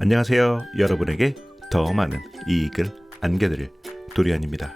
안녕하세요. 여러분에게 더 많은 이익을 안겨드릴 도리안입니다.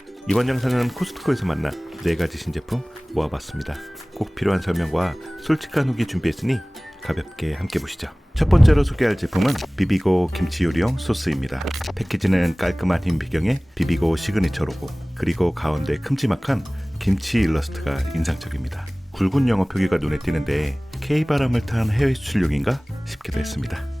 이번 영상은 코스트코에서 만난 네 가지 신제품 모아봤습니다. 꼭 필요한 설명과 솔직한 후기 준비했으니 가볍게 함께 보시죠. 첫 번째로 소개할 제품은 비비고 김치 요리용 소스입니다. 패키지는 깔끔한 흰 배경에 비비고 시그니처 로고 그리고 가운데 큼지막한 김치 일러스트가 인상적입니다. 굵은 영어 표기가 눈에 띄는데 K 바람을 탄 해외 수출용인가 싶기도 했습니다.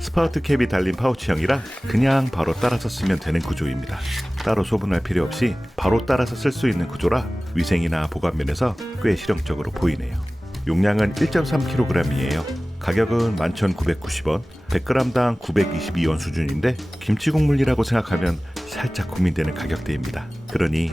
스파우트 캡이 달린 파우치형이라 그냥 바로 따라서 쓰면 되는 구조입니다. 따로 소분할 필요 없이 바로 따라서 쓸 수 있는 구조라 위생이나 보관 면에서 꽤 실용적으로 보이네요. 용량은 1.3kg이에요. 가격은 11,990원, 100g당 922원 수준인데 김치 국물이라고 생각하면 살짝 고민되는 가격대입니다. 그러니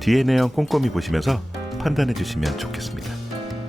뒤에 내용 꼼꼼히 보시면서 판단해 주시면 좋겠습니다.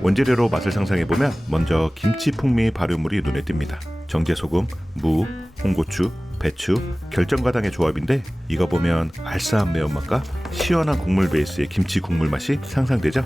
원재료로 맛을 상상해 보면 먼저 김치 풍미 발효물이 눈에 띕니다. 정제 소금, 무, 홍고추, 배추, 결정과당의 조합인데 이거 보면 알싸한 매운맛과 시원한 국물 베이스의 김치 국물 맛이 상상되죠?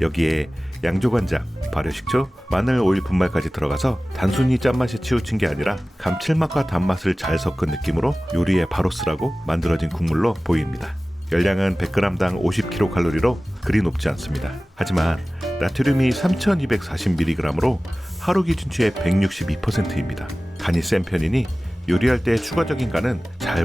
여기에 양조간장, 발효식초, 마늘 오일 분말까지 들어가서 단순히 짠맛에 치우친 게 아니라 감칠맛과 단맛을 잘 섞은 느낌으로 요리에 바로 쓰라고 만들어진 국물로 보입니다. 열량은 100g당 50kcal로 그리 높지 않습니다. 하지만 나트륨이 3240mg으로 하루 기준치의 162%입니다. 간이 센 편이니 요리할 때 추가적인 간은 잘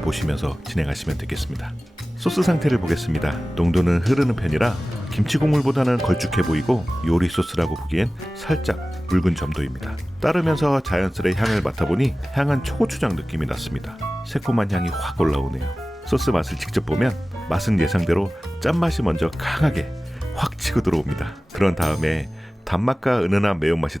보시면서 진행하시면 되겠습니다. 소스 상태를 보겠습니다. 농도는 흐르는 편이라 김치 국물보다는 걸쭉해 보이고 요리 소스라고 보기엔 살짝 묽은 점도입니다. 따르면서 자연스레 향을 맡아보니 향은 초고추장 느낌이 났습니다. 새콤한 향이 확 올라오네요. 소스 맛을 직접 보면 맛은 예상대로 짠맛이 먼저 강하게 확 치고 들어옵니다. 그런 다음에 단맛과 은은한 매운맛이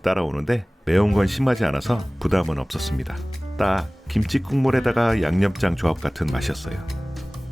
따라오는데 매운 건 심하지 않아서 부담은 없었습니다. 딱 김치 국물에다가 양념장 조합 같은 맛이었어요.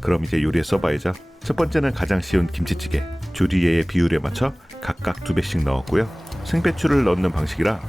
그럼 이제 요리에 써봐야죠. 첫 번째는 가장 쉬운 김치찌개. 조리의 비율에 맞춰 각각 두 배씩 넣었고요. 생배추를 넣는 방식이라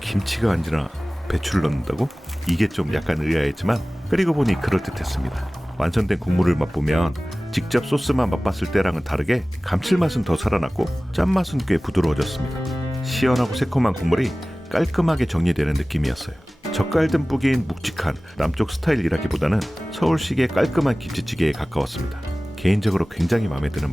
김치가 아니라 배추를 넣는다고? 이게 좀 약간 의아했지만 끓이고 보니 그럴듯했습니다. 완성된 국물을 맛보면 직접 소스만 맛봤을 때랑은 다르게 감칠맛은 더 살아났고 짠맛은 꽤 부드러워졌습니다. 시원하고 새콤한 국물이 깔끔하게 정리되는 느낌이었어요. 젓갈 듬뿍인 묵직한 남쪽 스타일이라기보다는 서울식의 깔끔한 김치찌개에 가까웠습니다. 개인적으로 굉장히 마음에 드는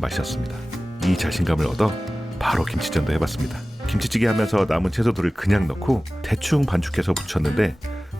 맛이었습니다. 이 자신감을 얻어 바로 김치전도 해봤습니다. 김치찌개 하면서 남은 채소들을 그냥 넣고 대충 반죽해서 부쳤는데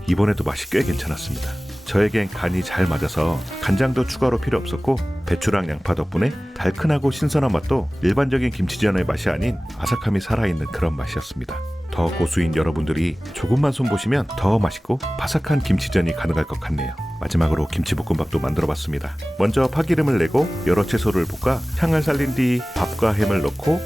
이번에도 맛이 꽤 괜찮았습니다. 저에겐 간이 잘 맞아서 간장도 추가로 필요 없었고 배추랑 양파 덕분에 달큰하고 신선한 맛도 일반적인 김치전의 맛이 아닌 아삭함이 살아있는 그런 맛이었습니다. 더 고수인 여러분들이 조금만 손보시면 더 맛있고 바삭한 김치전이 가능할 것 같네요. 마지막으로 김치볶음밥도 만들어봤습니다. 먼저 파기름을 내고 여러 채소를 볶아 향을 살린 뒤 밥과 햄을 넣고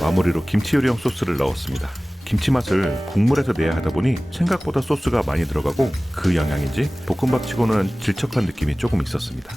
마무리로 김치 요리용 소스를 넣었습니다. 김치 맛을 국물에서 내야 하다 보니 생각보다 소스가 많이 들어가고 그 영향인지 볶음밥치고는 질척한 느낌이 조금 있었습니다.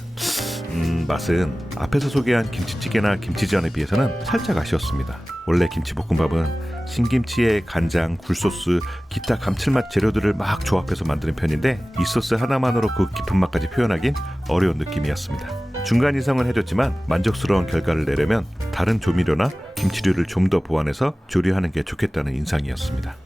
음, 맛은 앞에서 소개한 김치찌개나 김치전에 비해서는 살짝 아쉬웠습니다. 원래 김치볶음밥은 신김치에 간장, 굴소스, 기타 감칠맛 재료들을 막 조합해서 만드는 편인데 이 소스 하나만으로 그 깊은 맛까지 표현하긴 어려운 느낌이었습니다. 중간 이상은 해줬지만 만족스러운 결과를 내려면 다른 조미료나 김치류를 좀 더 보완해서 조리하는 게 좋겠다는 인상이었습니다.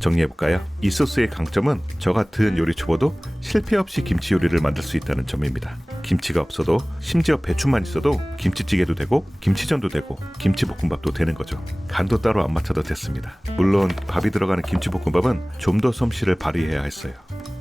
정리해볼까요? 이 소스의 강점은 저 같은 요리 초보도 실패 없이 김치 요리를 만들 수 있다는 점입니다. 김치가 없어도 심지어 배추만 있어도 김치찌개도 되고 김치전도 되고 김치볶음밥도 되는 거죠. 간도 따로 안 맞춰도 됐습니다. 물론 밥이 들어가는 김치볶음밥은 좀 더 솜씨를 발휘해야 했어요.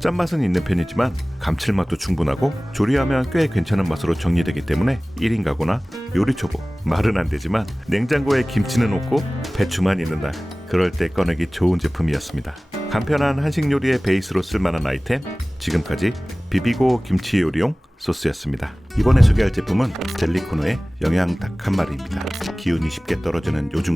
짠맛은 있는 편이지만 감칠맛도 충분하고 조리하면 꽤 괜찮은 맛으로 정리되기 때문에 1인 가구나 요리 초보 말은 안 되지만 냉장고에 김치는 없고 배추만 있는 날 그럴 때 꺼내기 좋은 제품이었습니다. 간편한 한식 요리의 베이스로 쓸만한 아이템 지금까지 비비고 김치 요리용 소스였습니다. 이번에 소개할 제품은 젤리코너의 영양 닭 한 마리입니다. 기운이 쉽게 떨어지는 요즘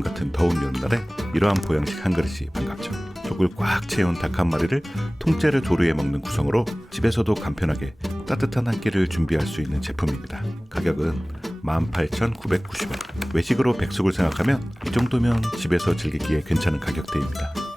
같은 더운 여름날에 이러한 보양식 한 그릇이 반갑죠. 속을 꽉 채운 닭 한 마리를 통째로 조리해 먹는 구성으로 집에서도 간편하게 따뜻한 한 끼를 준비할 수 있는 제품입니다. 가격은 18,990원. 외식으로 백숙을 생각하면 이 정도면 집에서 즐기기에 괜찮은 가격대입니다.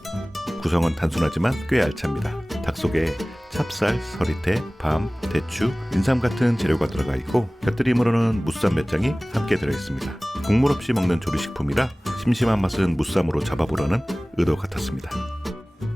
구성은 단순하지만 꽤 알찹니다. 닭 속에 찹쌀, 서리태, 밤, 대추, 인삼 같은 재료가 들어가 있고 곁들임으로는 무쌈 몇 장이 함께 들어 있습니다. 국물 없이 먹는 조리식품이라 심심한 맛은 무쌈으로 잡아보려는 의도 같았습니다.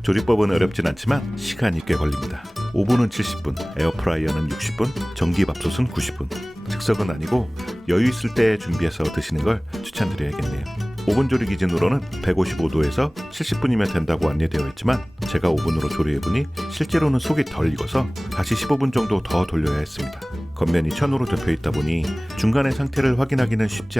조리법은 어렵진 않지만 시간이 꽤 걸립니다. 오븐은 70분, 에어프라이어는 60분, 전기밥솥은 90분. 즉석은 아니고 여유 있을 때 준비해서 드시는 걸 추천드려야겠네요. 오븐 조리 기준으로는 155도에서 70분이면 된다고 안내되어 있지만 제가 오븐으로 조리해보니 실제로는 속이 덜 익어서 다시 15분 정도 더 돌려야 했습니다. 겉면이 천으로 덮여 있다 보니 중간의 상태를 확인하기는 쉽지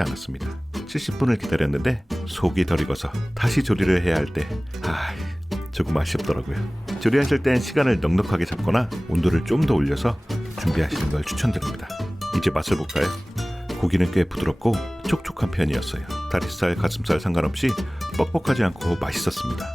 않았습니다. 70분을 기다렸는데 속이 덜 익어서 다시 조리를 해야 할 때 아, 조금 아쉽더라고요. 조리하실 땐 시간을 넉넉하게 잡거나 온도를 좀 더 올려서 준비하시는 걸 추천드립니다. 이제 맛을 볼까요? 고기는 꽤 부드럽고 촉촉한 편이었어요. 다리살, 가슴살 상관없이 뻑뻑하지 않고 맛있었습니다.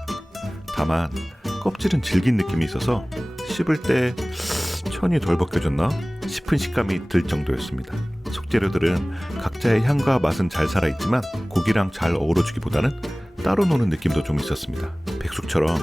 다만 껍질은 질긴 느낌이 있어서 씹을 때 천이 덜 벗겨졌나 싶은 식감이 들 정도였습니다. 속재료들은 각자의 향과 맛은 잘 살아있지만 고기랑 잘 어우러지기보다는 따로 노는 느낌도 좀 있었습니다. 백숙처럼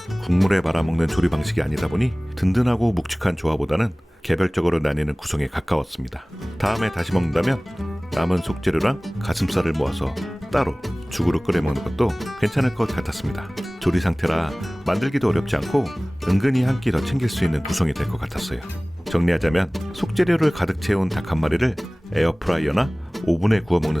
국물에 말아먹는 조리 방식이 아니다 보니 든든하고 묵직한 조화보다는 개별적으로 나뉘는 구성에 가까웠습니다. 다음에 다시 먹는다면 남은 속재료랑 가슴살을 모아서 따로 죽으로 끓여 먹는 것도 괜찮을 것 같았습니다. 조리 상태라 만들기도 어렵지 않고 은근히 한 끼 더 챙길 수 있는 구성이 될 것 같았어요. 정리하자면 속재료를 가득 채운 닭 한 마리를 에어프라이어나 오븐에 구워 먹는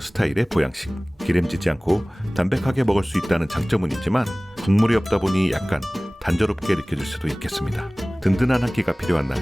스타일의 보양식. 기름지지 않고 담백하게 먹을 수 있다는 장점은 있지만 국물이 없다 보니 약간 단조롭게 느껴질 수도 있겠습니다. 든든한 한 끼가 필요한 날,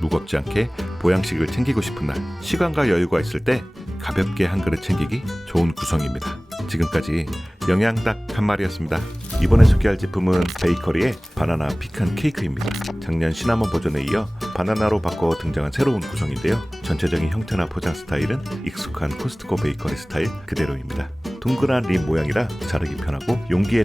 무겁지 않게 보양식을 챙기고 싶은 날, 시간과 여유가 있을 때 가볍게 한 그릇 챙기기 좋은 구성입니다. 지금까지 영양닭 한 마리였습니다. 이번에 소개할 제품은 베이커리의 바나나 피칸 케이크입니다. 작년 시나몬 버전에 이어 바나나로 바꿔 등장한 새로운 구성인데요. 전체적인 형태나 포장 스타일은 익숙한 코스트코 베이커리 스타일 그대로입니다. 둥그란 립 모양이라 자르기 편하고 용기에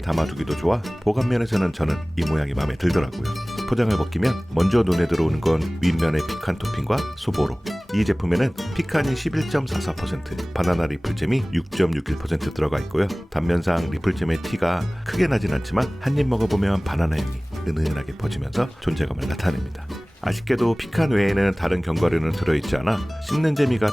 담아두기도 좋아 보관 면에서는 저는 이 모양이 마음에 들더라고요. 포장을 벗기면 먼저 눈에 들어오는 건 윗면의 피칸 토핑과 소보로. 이 제품에는 피칸이 11.44%, 바나나 리플잼이 6.61% 들어가 있고요. 단면상 리플잼의 티가 크게 나진 않지만 한 입 먹어보면 바나나 향이 은은하게 퍼지면서 존재감을 나타냅니다. 아쉽게도 피칸 외에는 다른 견과류는 들어있지 않아 씹는 재미가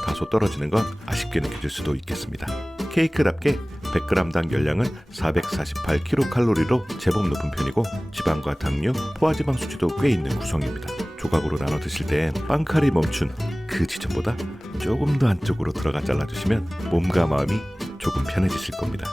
다소 떨어지는 건 아쉽게 느껴질 수도 있겠습니다. 케이크답게 100g당 열량은 448kcal로 제법 높은 편이고 지방과 당류, 포화지방 수치도 꽤 있는 구성입니다. 조각으로 나눠 드실 땐 빵칼이 멈춘 그 지점보다 조금 더 안쪽으로 들어가 잘라주시면 몸과 마음이 조금 편해지실 겁니다.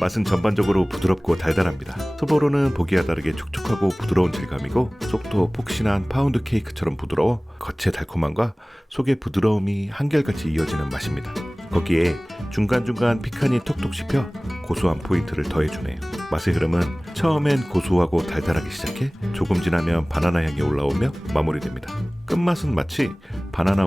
맛은 전반적으로 부드럽고 달달합니다. 소보로는 보기와 다르게 촉촉하고 부드러운 질감이고 속도 폭신한 파운드 케이크처럼 부드러워 겉의 달콤함과 속의 부드러움이 한결같이 이어지는 맛입니다. 거기에 중간중간 피칸이 톡톡 씹혀 고소한 포인트를 더해주네요. 맛의 흐름은 처음엔 고소하고 달달하게 시작해 조금 지나면 바나나 향이 올라오며 마무리됩니다. 끝맛은 마치 바나나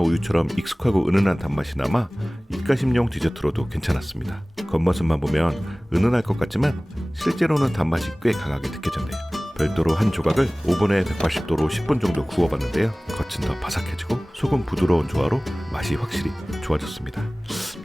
우유처럼 익숙하고 은은한 단맛이 남아 입가심용 디저트로도 괜찮았습니다. 겉모습만 보면 은은할 것 같지만 실제로는 단맛이 꽤 강하게 느껴졌네요. 별도로 한 조각을 오븐에 180도로 10분 정도 구워봤는데요. 겉은 더 바삭해지고 속은 부드러운 조화로 맛이 확실히 좋아졌습니다.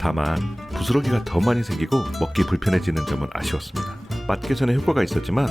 다만 부스러기가 더 많이 생기고 먹기 불편해지는 점은 아쉬웠습니다. 맛 개선에 효과가 있었지만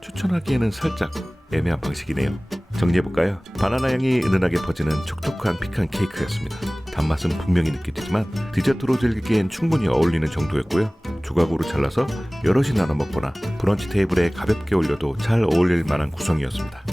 추천하기에는 살짝 애매한 방식이네요. 정리해볼까요? 바나나 향이 은은하게 퍼지는 촉촉한 피칸 케이크였습니다. 단맛은 분명히 느껴지지만 디저트로 즐기기엔 충분히 어울리는 정도였고요. 조각으로 잘라서 여럿이 나눠 먹거나 브런치 테이블에 가볍게 올려도 잘 어울릴 만한 구성이었습니다.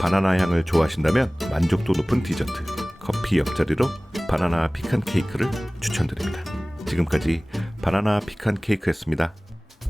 바나나 향을 좋아하신다면 만족도 높은 디저트, 커피 옆자리로 바나나 피칸 케이크를 추천드립니다. 지금까지 바나나 피칸 케이크였습니다.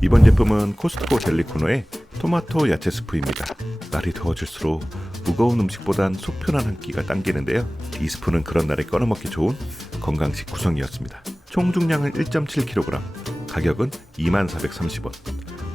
이번 제품은 코스트코 델리 코너의 토마토 야채 스프입니다. 날이 더워질수록 무거운 음식보단 속 편한 한 끼가 당기는데요. 이 스프는 그런 날에 꺼내 먹기 좋은 건강식 구성이었습니다. 총 중량은 1.7kg, 가격은 2430원,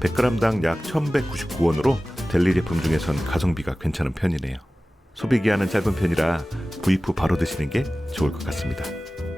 100g당 약 1199원으로 델리 제품 중에선 가성비가 괜찮은 편이네요. 소비 기한은 짧은 편이라 구입 후 바로 드시는 게 좋을 것 같습니다.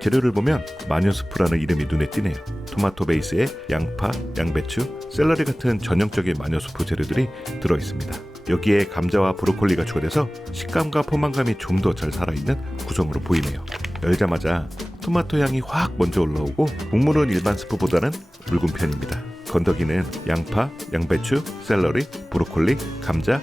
재료를 보면 마녀수프라는 이름이 눈에 띄네요. 토마토 베이스에 양파, 양배추, 샐러리 같은 전형적인 마녀수프 재료들이 들어 있습니다. 여기에 감자와 브로콜리가 추가돼서 식감과 포만감이 좀 더 잘 살아있는 구성으로 보이네요. 열자마자 토마토 향이 확 먼저 올라오고 국물은 일반 스프보다는 묽은 편입니다. 건더기는 양파, 양배추, 샐러리, 브로콜리, 감자,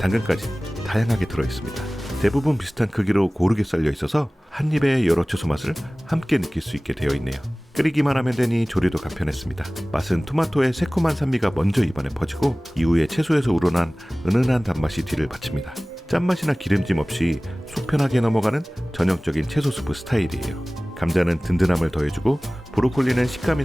당근까지 다양하게 들어 있습니다. 대부분 비슷한 크기로 고르게 썰려 있어서 한 입에 여러 채소 맛을 함께 느낄 수 있게 되어 있네요. 끓이기만 하면 되니 조리도 간편했습니다. 맛은 토마토의 새콤한 산미가 먼저 입안에 퍼지고 이후에 채소에서 우러난 은은한 단맛이 뒤를 바칩니다. 짠맛이나 기름짐 없이 속 편하게 넘어가는 전형적인 채소 수프 스타일이에요. 감자는 든든함을 더해주고 브로콜리는 식감이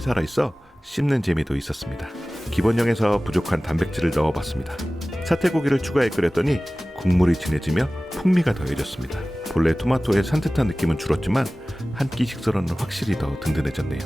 살아있어 씹는 재미도 있었습니다. 기본형에서 부족한 단백질을 넣어봤습니다. 사태고기를 추가해 끓였더니 국물이 진해지며 풍미가 더해졌습니다. 본래 토마토의 산뜻한 느낌은 줄었지만 한 끼 식사로는 확실히 더 든든해졌네요.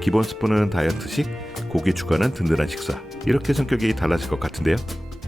기본 스프는 다이어트식, 고기 추가는 든든한 식사. 이렇게 성격이 달라질 것 같은데요.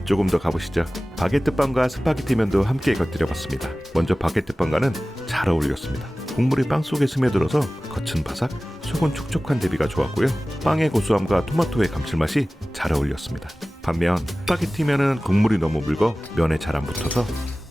조금 더 가보시죠. 바게트 빵과 스파게티 면도 함께 곁들여봤습니다. 먼저 바게트 빵과는 잘 어울렸습니다. 국물이 빵 속에 스며들어서 겉은 바삭, 속은 촉촉한 대비가 좋았고요. 빵의 고소함과 토마토의 감칠맛이 잘 어울렸습니다. 반면 스파게티 면은 국물이 너무 묽어 면에 잘 안 붙어서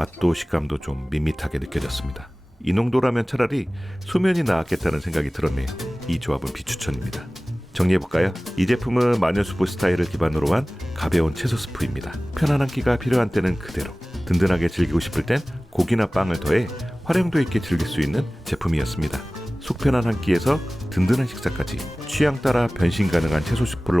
맛도 식감도 좀 밋밋하게 느껴졌습니다. 이 농도라면 차라리 소면이 나았겠다는 생각이 들었네요. 이 조합은 비추천입니다. 정리해볼까요? 이 제품은 마녀수프 스타일을 기반으로 한 가벼운 채소 스프입니다. 편안한 끼가 필요한 때는 그대로, 든든하게 즐기고 싶을 땐 고기나 빵을 더해 활용도 있게 즐길 수 있는 제품이었습니다. 속 편한 한 끼에서 든든한 식사까지 취향 따라 변신 가능한 채소 스프를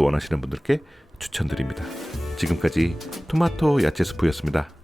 원하시는 분들께 추천드립니다. 지금까지 토마토 야채 스프였습니다.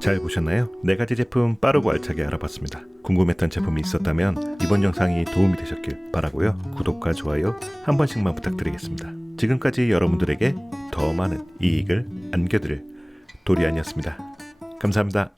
잘 보셨나요? 네 가지 제품 빠르고 알차게 알아봤습니다. 궁금했던 제품이 있었다면 이번 영상이 도움이 되셨길 바라고요. 구독과 좋아요 한 번씩만 부탁드리겠습니다. 지금까지 여러분들에게 더 많은 이익을 안겨드릴 도리안이었습니다. 감사합니다.